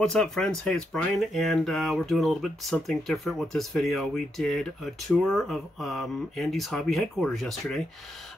What's up friends? Hey, it's Brian and uh, we're doing a little bit something different with this video. We did a tour of um, Andy's Hobby headquarters yesterday.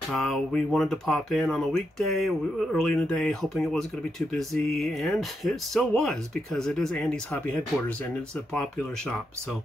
Uh, we wanted to pop in on a weekday, early in the day, hoping it wasn't going to be too busy, and it still was because it is Andy's Hobby headquarters and it's a popular shop. So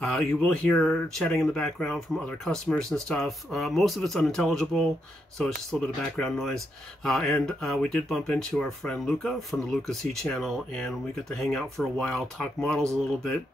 uh, you will hear chatting in the background from other customers and stuff. Uh, most of it's unintelligible, so it's just a little bit of background noise. Uh, and uh, we did bump into our friend Luka from the Luka Cee channel, and we got to hang out for a while, talk models a little bit,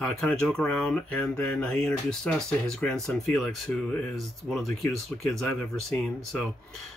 uh, kind of joke around, and then he introduced us to his grandson Felix, who is one of the cutest little kids I've ever seen. So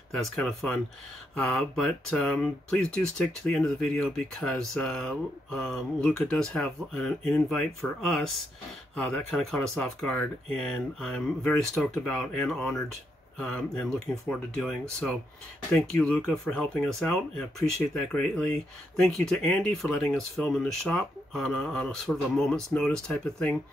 that's kind of fun. Uh, but um, please do stick to the end of the video because uh, um, Luka does have an, invite for us uh, that kind of caught us off guard, and I'm very stoked about and honored um, and looking forward to doing. So thank you, Luka, for helping us out. I appreciate that greatly. Thank you to Andy for letting us film in the shop on a, on a sort of a moment's notice type of thing.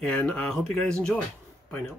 And I uh, hope you guys enjoy. Bye now.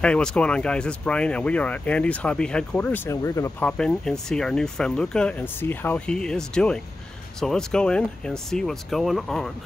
Hey, what's going on guys? It's Brian and we are at Andy's Hobby headquarters and we're going to pop in and see our new friend Luka and see how he is doing. So let's go in and see what's going on.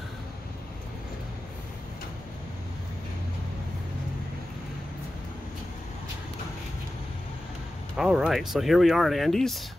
All right, so here we are at Andy's.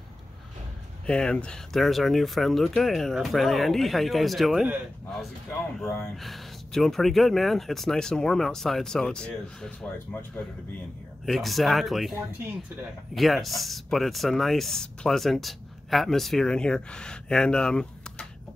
And there's our new friend Luka and our Hello. friend Andy. How, How you guys doing? Today? How's it going, Brian? Doing pretty good, man. It's nice and warm outside, so it it's. It is. That's why it's much better to be in here. Exactly. 14 today. yes, but it's a nice, pleasant atmosphere in here, and um,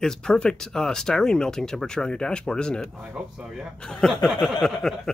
it's perfect uh, styrene melting temperature on your dashboard, isn't it? I hope so, yeah.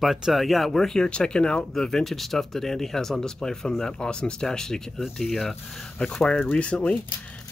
but uh, yeah, we're here checking out the vintage stuff that Andy has on display from that awesome stash that he uh, acquired recently.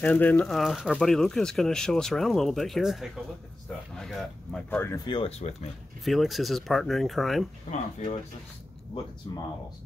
And then uh, our buddy Luka is going to show us around a little bit here. Let's take a look at the stuff. I got my partner Felix with me. Felix is his partner in crime. Come on, Felix. Let's look at some models.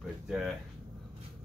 But uh,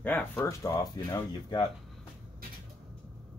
yeah, first off, you know, you've got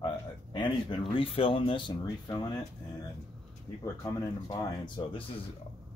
uh, Andy's been refilling this and refilling it, and people are coming in and buying. So this is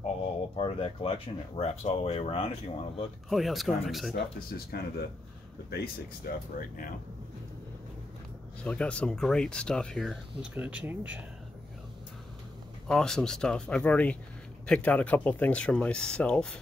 all a part of that collection. It wraps all the way around if you want to look. Oh yeah, let's go next stuff. This is kind of the, the basic stuff right now. So I got some great stuff here. What's going to change? Awesome stuff. I've already picked out a couple things for myself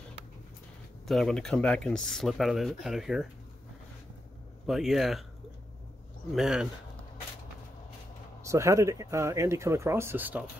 that I'm going to come back and slip out of the, out of here. But yeah, man, so how did uh, Andy come across this stuff?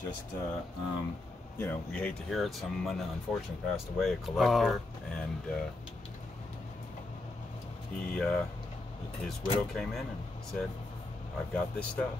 Just, uh, um, you know, we hate to hear it. Someone unfortunately passed away, a collector, uh, and uh, he, uh, his widow came in and said, "I've got this stuff."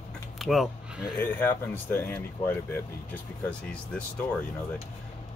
Well, it happens to Andy quite a bit, just because he's this store. You know, they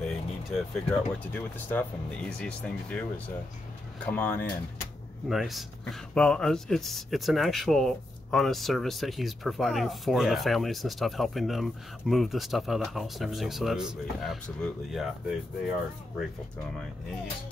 they need to figure out what to do with the stuff, and the easiest thing to do is uh, come on in. Nice. well, it's it's an actual honest service that he's providing oh, for yeah. the families and stuff, helping them move the stuff out of the house and everything. Absolutely, so that's absolutely, yeah. They they are grateful to him. I, he's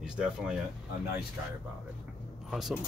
he's definitely a, a, nice guy about it. Awesome.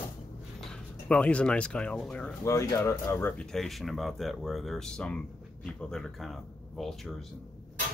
Well, he's a nice guy all the way around. Well, he got a, a reputation about that, where there's some people that are kind of vultures, and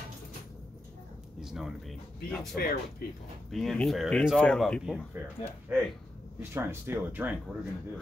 he's known to be being fair with people. Being, being fair. Being it's fair all about being fair. Yeah. Hey, he's trying to steal a drink. What are we gonna do?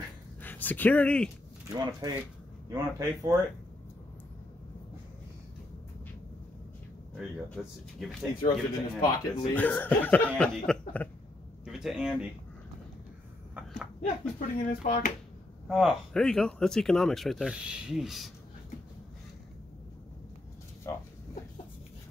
Security. You want to pay? You want to pay for it? There you go. Let's give it to. He throws it, it in his Andy. pocket and leaves. give it to Andy. give it to Andy. Yeah, he's putting it in his pocket. Oh. There you go. That's economics right there. Jeez. Oh.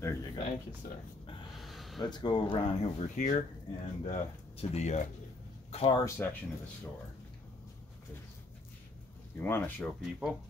There you go. Thank you, sir. Let's go around over here and uh, to the uh, car section of the store you want to show people.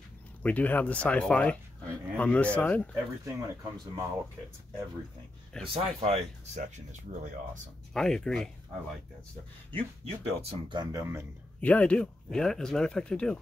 We do have the sci-fi I mean, on this side. Everything when it comes to model kits, everything. The sci-fi section is really awesome. I agree. I, I, like that stuff. You you built some Gundam and. Yeah, I do. Yeah. yeah, as a matter of fact, I do.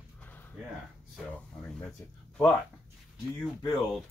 Yeah. So I mean that's it. But do you build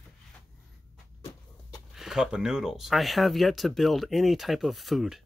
a cup of noodles? I have yet to build any type of food.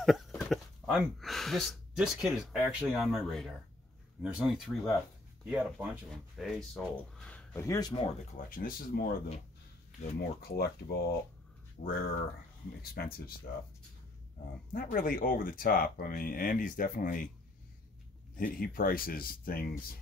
I'm this this kit is actually on my radar, and there's only three left. He had a bunch of them. They sold. But here's more of the collection. This is more of the, the more collectible, rare, expensive stuff. Uh, not really over the top. I mean, Andy's definitely he, he prices things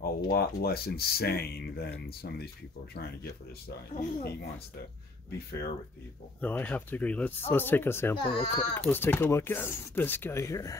a lot less insane than some of these people are trying to get for this stuff. He, he wants to be fair with people. No, I have to agree. Let's let's take a sample real quick. Let's take a look at this guy here.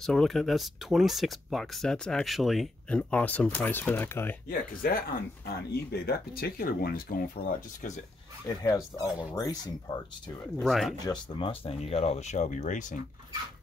So we're looking at that's 26 bucks. That's actually an awesome price for that guy. Yeah, because that on on eBay, that particular one is going for a lot, just because it it has all the racing parts to it. It's Right. not just the Mustang. You got all the Shelby racing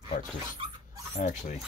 parts. Which actually,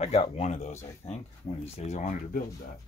I got one of those. I think one of these days I wanted to build that,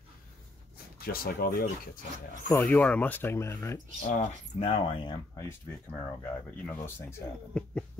just like all the other kits I have. Well, you are a Mustang man, right? Uh, now I am. I used to be a Camaro guy, but you know those things happen.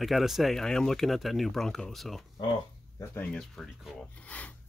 I gotta say, I am looking at that new Bronco. So oh, that thing is pretty cool.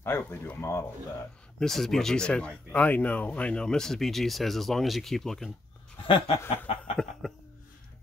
I hope they do a model of that. Mrs. BG said. I know, I know. Mrs. BG says, as long as you keep looking.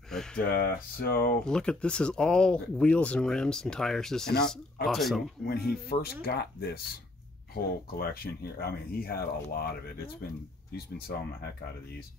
But uh, so Look at this is all wheels and rims and tires. This And I'll, is I'll tell awesome. you, when he first got this whole collection here, I mean, he had a lot of it. It's been he's been selling the heck out of these,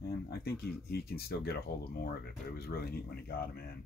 and I think he, he can still get a hold of more of it. But it was really neat when he got them in.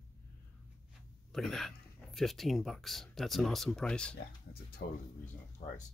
Look at that. 15 bucks. That's an awesome price. Yeah, that's a totally reasonable price.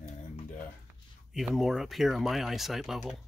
And uh, Even more up here on my eyesight level.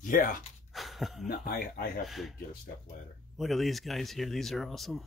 yeah, no, I I have to get a step ladder. Look at these guys here. These are awesome.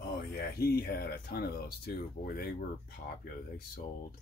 Oh yeah, he had a ton of those too. Boy, they were popular. They sold.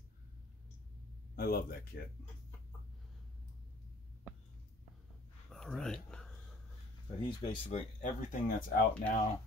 I love that kit. All right. But he's basically everything that's out now.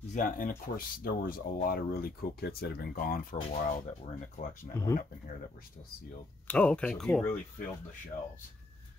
He's got, and of course, there was a lot of really cool kits that have been gone for a while that were in the collection that went up in here that were still sealed. Oh, okay, so cool. he really filled the shelves.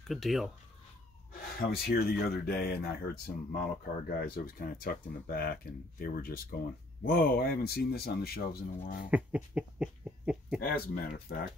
Good deal. I was here the other day and I heard some model car guys that was kind of tucked in the back, and they were just going, "Whoa, I haven't seen this on the shelves in a while." As a matter of fact,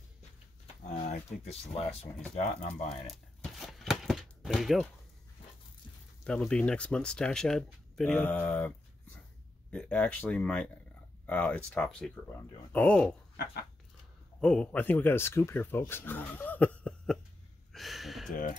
uh, I think this is the last one he's got, and I'm buying it. There you go. That'll be next month's stash ad video. Uh, it actually might. Uh, it's top secret what I'm doing. oh. Oh, I think we got a scoop here, folks. But, uh,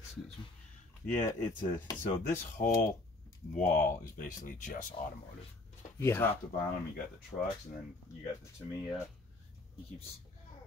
excuse me. Yeah, it's a. So this whole wall is basically just automotive. Yeah. Top to bottom, you got the trucks, and then you got the Tamiya. He keeps.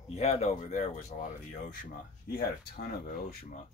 You had over there was a lot of the Aoshima. He had a ton of the Aoshima,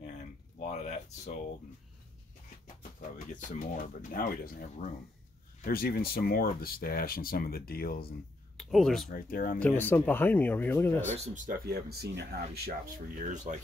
and a lot of that sold, and probably get some more. But now he doesn't have room. There's even some more of the stash and some of the deals, and Oh, there's right there on the. there was some table. behind me over here. Look at Yeah, this. there's some stuff you haven't seen at hobby shops for years. Like,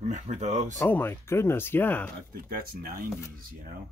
remember those? Oh my goodness, yeah. I think that's 90s, you know?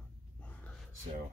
So,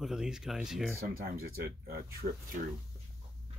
Look at these guys here. sometimes it's a, a trip through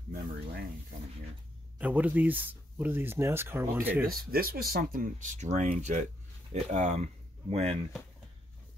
memory lane coming here. And what are these? What are these NASCAR ones here? this this was something strange that it, um, when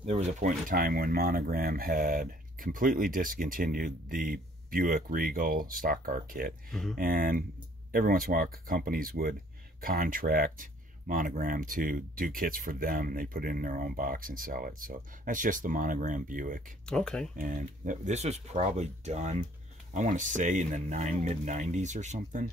there was a point in time when Monogram had completely discontinued the Buick Regal stock car kit, Mhm. and every once in a while companies would contract Monogram to do kits for them, and they put it in their own box and sell it. So that's just the Monogram Buick, Okay. and this was probably done. I want to say in the nine mid '90s or something.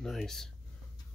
Nice.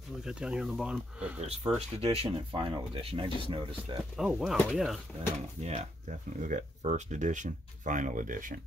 What we got down here on the bottom? There's first edition and final edition. I just noticed that. Oh wow, yeah. Um, yeah, definitely. Look at first edition, final edition.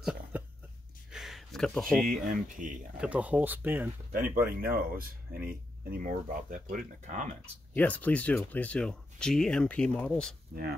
So, It's got the whole GMP. got the whole span. If anybody knows any any more about that, put it in the comments. Yes, please do. Please do. GMP models. Yeah.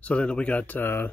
So then we got uh,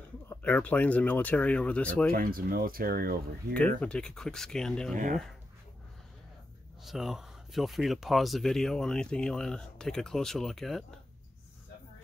airplanes and military over this way. Airplanes and military over here. Okay, we'll take a quick scan down Yeah. here. So feel free to pause the video on anything you want to take a closer look at.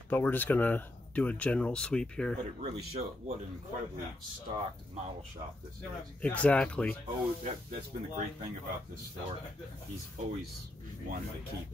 But we're just gonna do a general sweep here. But it really shows what an incredibly stocked model shop this is. Exactly. Oh, that, that's been the great thing about this store. He's always wanted to keep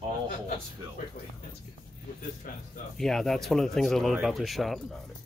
all holes filled. With this kind of stuff. Yeah, that's one of the things I love about this shop. liked about it.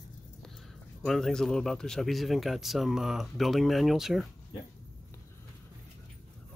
One of the things I love about this shop, he's even got some uh, building manuals here.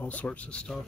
All sorts of stuff.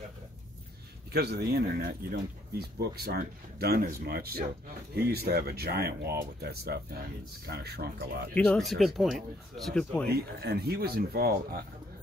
because of the internet, you don't. These books aren't done as much. So he used to have a giant wall with that stuff, and it's kind of shrunk a lot. You know, that's a good point. It's a good point. He, and he was involved.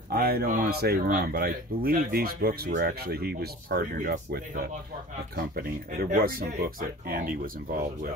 I, I don't want to say wrong, but I believe these books were actually he was partnered up with a, the company. There was some books that Andy was involved with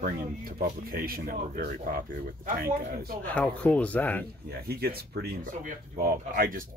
bringing to publication that were very popular with the tank guys. How cool is that? Yeah, he gets pretty involved. I just,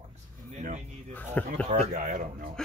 you know, I'm a car guy. I don't know.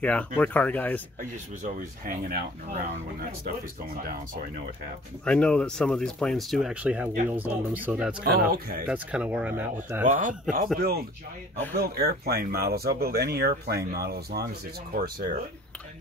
Yeah, we're car guys. I just was always hanging out and around when that stuff was going down, so I know it happened. I know that some of these planes do actually have wheels on them, so that's kind of Oh, okay. that's kind of where I'm at with that. Well, I'll, I'll build, I'll build airplane models. I'll build any airplane model as long as it's Corsair.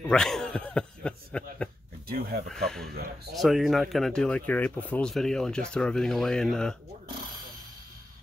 Right. I do have a couple of those. so you're not gonna do like your April Fool's video and just throw everything away and uh,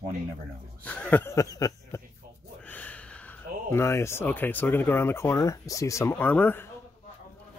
One never knows. Nice. Okay, so we're gonna go around the corner, see some armor.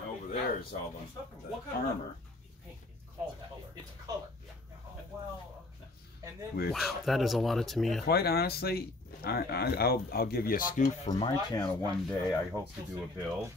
Over there is all the, the armor. Which, That is a lot of Tamiya. quite honestly, I, I, I'll, I'll give you a scoop for my channel one day. I hope to do a build.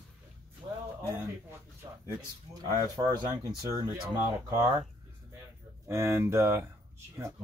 And it's, as far as I'm concerned, it's a model car. And uh,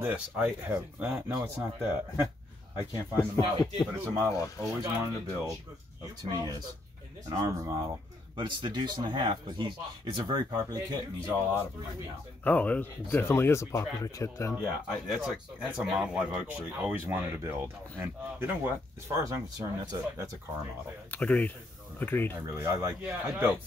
this, I have, uh, no, it's not that. I can't find the model, but it's a model I've always wanted to build of Tamiya's, an armor model. But it's the Deuce and a Half, but he's, it's a very popular kit, and he's all out of them right now. Oh, it definitely is a popular kit then. Yeah, I, that's a that's a model I've actually always wanted to build, and you know what? As far as I'm concerned, that's a that's a car model. Agreed. Agreed. I really I like. I built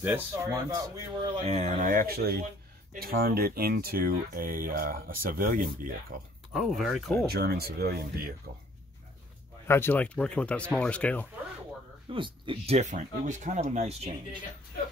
this once, and I actually turned it into a uh, a civilian vehicle, Oh, very a cool. German civilian vehicle. How'd you like working with that smaller scale? It was different. It was kind of a nice change,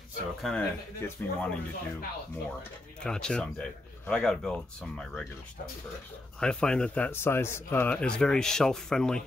so it kind of gets me wanting to do more Gotcha. someday. But I got to build some of my regular stuff first. I find that that size uh, is very shelf friendly.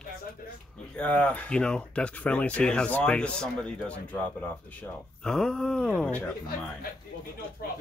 Yeah. You know, desk friendly, so you as have long as space. somebody doesn't drop it off the shelf. Oh, which happened to mine.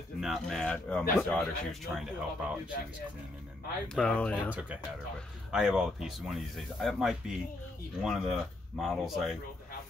Not mad. Uh, my daughter, she was trying to help out and she was cleaning and, and Oh, I yeah. took a header. But I have all the pieces. One of these days, that might be one of the models I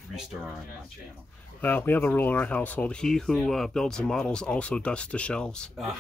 restore on my channel. well, we have a rule in our household: he who uh, builds the models also dusts the shelves. Ah,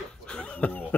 good rule.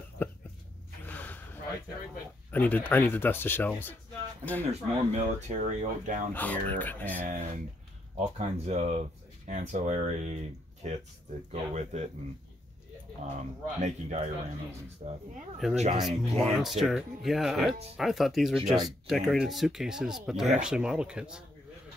I like that rule. I need to, I need to dust the shelves. And then there's more military oh, down here and all kinds of ancillary kits that go with it and um, making dioramas and stuff. And then this monster. Yeah, kits. I, I thought these were just decorated suitcases, but they're Yeah. actually model kits.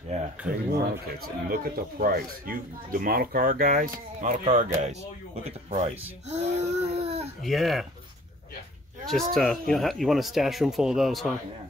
Yeah, big model kits. And look at the price. You, the model car guys, model car guys, look at the price. Yeah. Just uh, you know, you want a stash room full of those, huh? Yeah.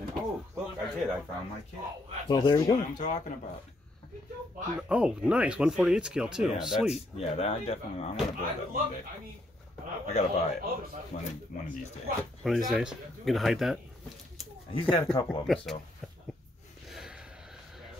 And oh, look, I did. I found my kit. Well, there we That's what go. I'm talking about. Oh, nice, 148 scale too. Yeah, Sweet. Yeah, that I definitely. I'm gonna build that one day. I gotta buy it one of, one of these days. One of these days, you gonna hide that? He's got a couple of them, so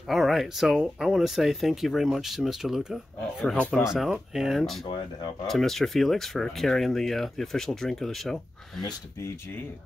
All right. So I want to say thank you very much to Mr. Luka it for was helping us out, and I'm glad to help out. to Mr. Felix for carrying the uh, the official drink of the show. And Mr. BG, it's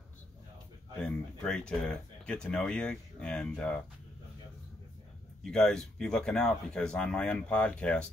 been great to get to know you, and uh, you guys be looking out because on my own podcast,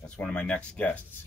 that's one of my next guests.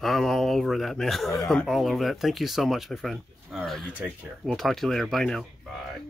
I'm all over that, man. Right I'm all over that. Thank you so much, my friend. All right, you take care. We'll talk to you later. Bye now. Bye.